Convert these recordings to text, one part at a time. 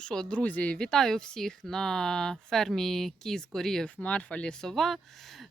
що, друзі, вітаю всіх на фермі кіз, корів, Марфа, Лісова.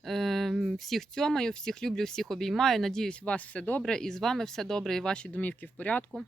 Ем, Всіх цьомаю, всіх люблю, всіх обіймаю. Надіюсь, у вас все добре, і з вами все добре, і ваші домівки в порядку.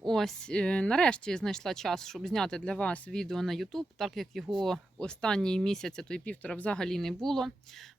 Ось, е, нарешті знайшла час, щоб зняти для вас відео на YouTube, так як його останній місяць, а то й півтора взагалі не було.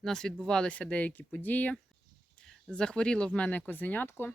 У нас відбувалися деякі події. Захворіло в мене козенятко.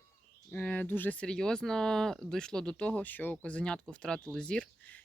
Е, Дуже серйозно дійшло до того, що козенятко втратило зір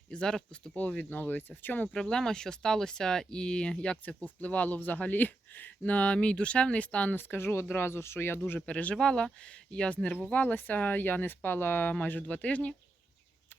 і зараз поступово відновлюється. В чому проблема, що сталося, і як це повпливало взагалі на мій душевний стан? Скажу одразу, що я дуже переживала, я знервувалася, я не спала майже два тижні.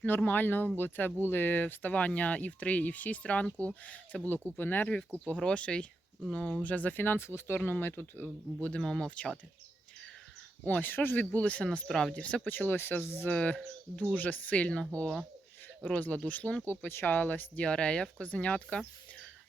Нормально, бо це були вставання і в 3, і в 6 ранку. Це було купа нервів, купа грошей. Ну, вже за фінансову сторону ми тут е, будемо мовчати. Ось, що ж відбулося насправді? Все почалося з дуже сильного розладу шлунку, почалась діарея в козенятка.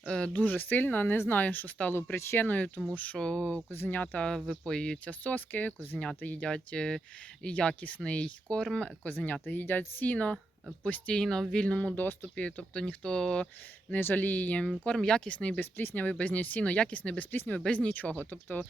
Е, Дуже сильна. Не знаю, що стало причиною, тому що козенята випоюються соски, козенята їдять е, якісний корм, козенята їдять сіно постійно в вільному доступі, тобто ніхто не жаліє їм корм якісний, безпліснявий, без ні- якісний, безпліснявий, без нічого. Тобто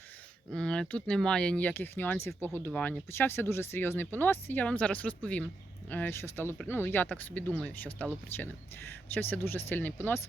тут немає ніяких нюансів по годуванню. Почався дуже серйозний понос. Я вам зараз розповім, е, що стало Ну, я так собі думаю, що стало причиною. Почався дуже сильний понос.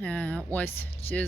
Е, Ось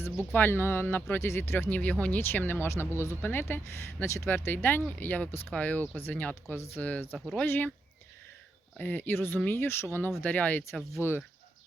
буквально на протязі трьох днів його нічим не можна було зупинити. На четвертий день я випускаю козенятко з загорожі і розумію, що воно вдаряється в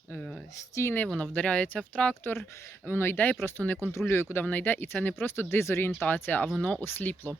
е, стіни, воно вдаряється в трактор, воно йде і просто не контролює, куди воно йде. І це не просто дезорієнтація, а воно осліпло.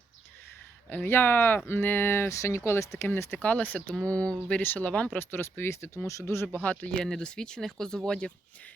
Е, Я не, ще ніколи з таким не стикалася, тому вирішила вам просто розповісти, тому що дуже багато є недосвідчених козоводів,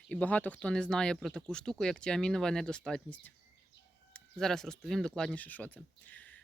і багато хто не знає про таку штуку, як тіамінова недостатність. Зараз розповім докладніше, що це.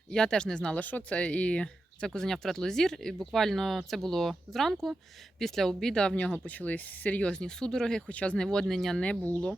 Я теж не знала, що це, і це кузеня втратило зір, і буквально це було зранку. Після обіду в нього почались серйозні судороги, хоча зневоднення не було.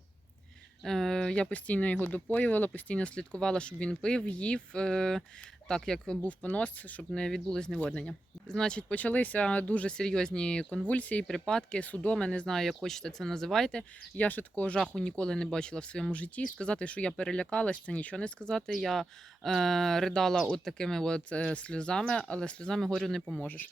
Е, Я постійно його допоювала, постійно слідкувала, щоб він пив, їв, е, так як був понос, щоб не відбулось зневоднення. Значить, почалися дуже серйозні конвульсії, припадки, судоми, не знаю, як хочете це називайте. Я ще такого жаху ніколи не бачила в своєму житті. Сказати, що я перелякалась, це нічого не сказати. Я е, ридала от такими от е, сльозами, але сльозами горю не поможеш.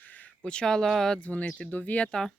Почала дзвонити до Вєта.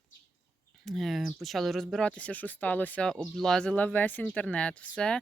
Е, Почали розбиратися, що сталося, облазила весь інтернет, все.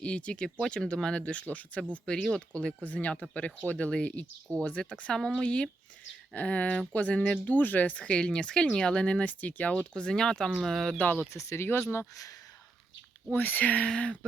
І тільки потім до мене дійшло, що це був період, коли козенята переходили і кози, так само мої. Е, Кози не дуже схильні, схильні, але не настільки. А от козенятам е, дало це серйозно. Ось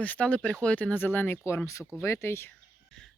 стали переходити на зелений корм соковитий.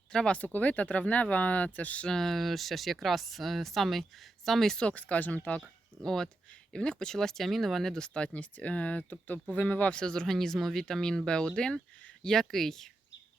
Трава соковита, травнева, це ж ще ж якраз самий, самий сок, скажімо так. От. І в них почалась тіамінова недостатність. Е, Тобто повимивався з організму вітамін В1, який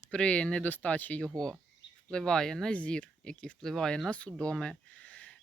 при недостачі його впливає на зір, який впливає на судоми,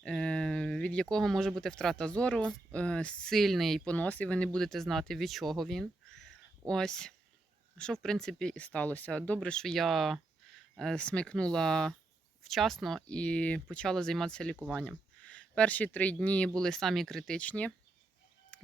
е, від якого може бути втрата зору, е, сильний понос, і ви не будете знати, від чого він. Ось. Що, в принципі, і сталося. Добре, що я смикнула вчасно і почала займатися лікуванням. Перші три дні були самі критичні.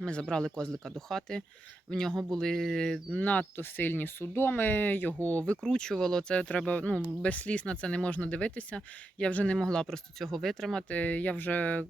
Ми забрали козлика до хати. В нього були надто сильні судоми, його викручувало. Це треба, ну, без сліз на це не можна дивитися. Я вже не могла просто цього витримати. Я вже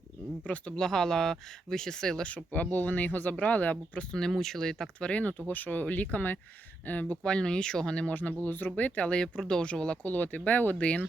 просто благала вищі сили, щоб або вони його забрали, або просто не мучили так тварину, того що ліками е, буквально нічого не можна було зробити. Але я продовжувала колоти Б1, е,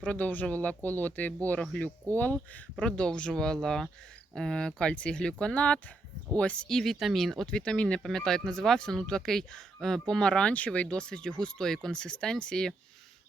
продовжувала колоти бороглюкол, продовжувала е, кальцій глюконат. Ось і вітамін. От вітамін не пам'ятаю, як називався, ну такий е, помаранчевий, досить густої консистенції.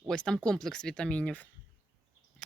Ось там комплекс вітамінів.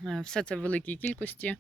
Е, Все це в великій кількості. Е,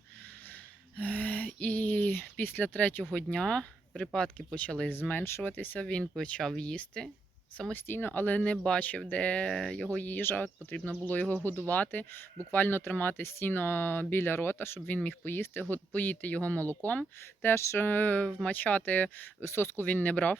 І після третього дня припадки почали зменшуватися. Він почав їсти самостійно, але не бачив, де його їжа. Потрібно було його годувати, буквально тримати сіно біля рота, щоб він міг поїсти, поїти його молоком. Теж е, вмачати соску він не брав.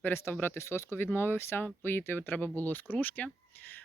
Перестав брати соску, відмовився. Поїти треба було з кружки.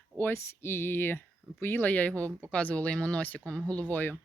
Ось і поїла я його, показувала йому носиком, головою.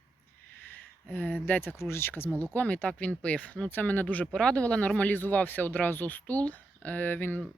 Е, Де ця кружечка з молоком, і так він пив. Ну, це мене дуже порадувало. Нормалізувався одразу стул. Е, Він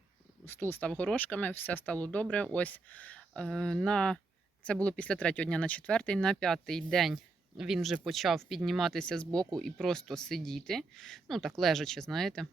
стул став горошками, все стало добре. Ось е, на це було після третього дня на четвертий, на п'ятий день. Він вже почав підніматися з боку і просто сидіти. Ну, так лежачи, знаєте.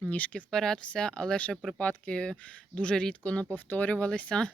Ніжки вперед, все, але ще припадки дуже рідко повторювалися.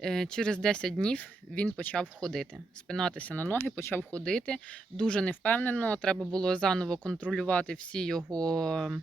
Е, Через 10 днів він почав ходити, спинатися на ноги, почав ходити. Дуже невпевнено. Треба було заново контролювати всі його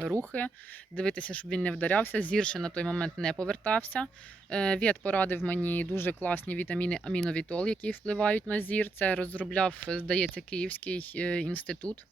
рухи, дивитися, щоб він не вдарявся. Зір ще на той момент не повертався. Е, Вєт порадив мені дуже класні вітаміни аміновітол, які впливають на зір. Це розробляв, здається, Київський е, інститут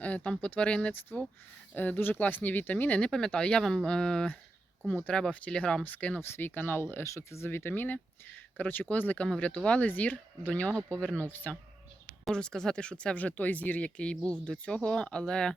е, там по тваринництву. Дуже класні вітаміни. Не пам'ятаю, я вам. Кому треба в Телеграм скинув свій канал, що це за вітаміни. Коротше, козлика ми врятували, зір до нього повернувся. Можу сказати, що це вже той зір, який був до цього, але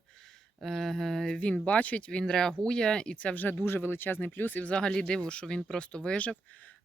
він бачить, він реагує, і це вже дуже величезний плюс. І взагалі диво, що він просто вижив,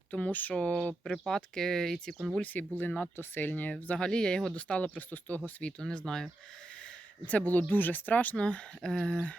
тому що припадки і ці конвульсії були надто сильні. Взагалі я його достала просто з того світу, не знаю. Це було дуже страшно. Е,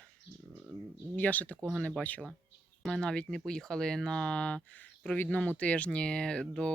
я ще такого не бачила. Ми навіть не поїхали на провідному тижні до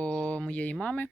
моєї мами.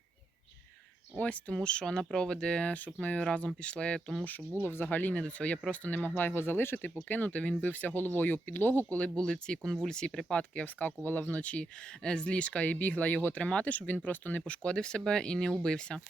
Ось тому, що на проводи, щоб ми разом пішли, тому що було взагалі не до цього. Я просто не могла його залишити, покинути. Він бився головою об підлогу, коли були ці конвульсії, припадки. Я вскакувала вночі е, з ліжка і бігла його тримати, щоб він просто не пошкодив себе і не убився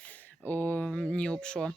О, ні об що.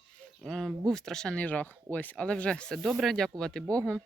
Е, Був страшенний жах. Ось, але вже все добре, дякувати Богу.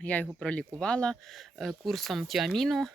Я його пролікувала е, курсом тіаміну,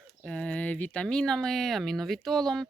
вітамінами, аміновітолом.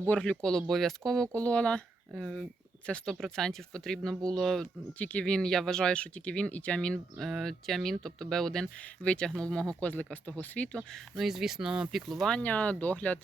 Борглюкол обов'язково колола. Е, Це 100% потрібно було. Тільки він, я вважаю, що тільки він і тіамін, е, тіамін, тобто Б1, витягнув мого козлика з того світу. Ну і, звісно, піклування, догляд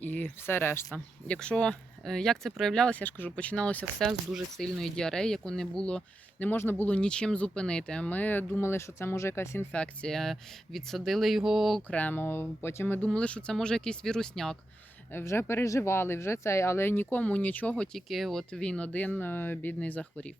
і все решта. Якщо е, як це проявлялося, я ж кажу, починалося все з дуже сильної діареї, яку не було не можна було нічим зупинити. Ми думали, що це може якась інфекція. Відсадили його окремо. Потім ми думали, що це може якийсь вірусняк. Е, Вже переживали, вже це, але нікому нічого, тільки от він один е, бідний захворів.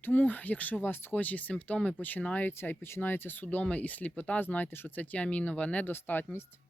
Тому, якщо у вас схожі симптоми починаються і починаються судоми і сліпота, знайте, що це тіамінова недостатність.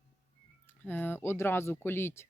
Е, Одразу коліть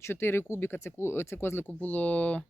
4 кубіка, це, козлику було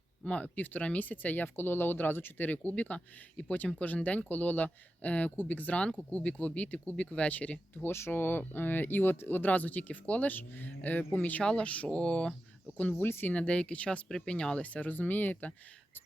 півтора місяця. Я вколола одразу 4 кубіка, і потім кожен день колола е, кубік зранку, кубік в обід і кубік ввечері. Того, що, е, і от одразу тільки вколиш, е, помічала, що конвульсії на деякий час припинялися, розумієте?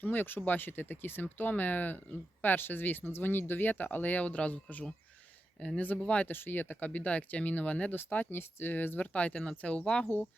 Тому, якщо бачите такі симптоми, перше, звісно, дзвоніть до Вєта, але я одразу кажу. Не забувайте, що є така біда, як тіамінова недостатність. Звертайте на це увагу,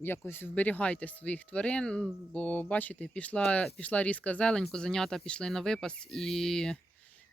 якось вберігайте своїх тварин, бо бачите, пішла, пішла різка зелень, козенята пішли на випас і.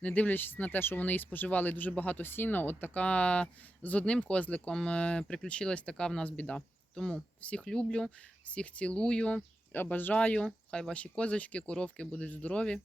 Не дивлячись на те, що вони і споживали дуже багато сіна, от така з одним козликом е, приключилась така в нас біда. Тому всіх люблю, всіх цілую, бажаю. Хай ваші козочки, коровки будуть здорові.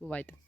Бувайте!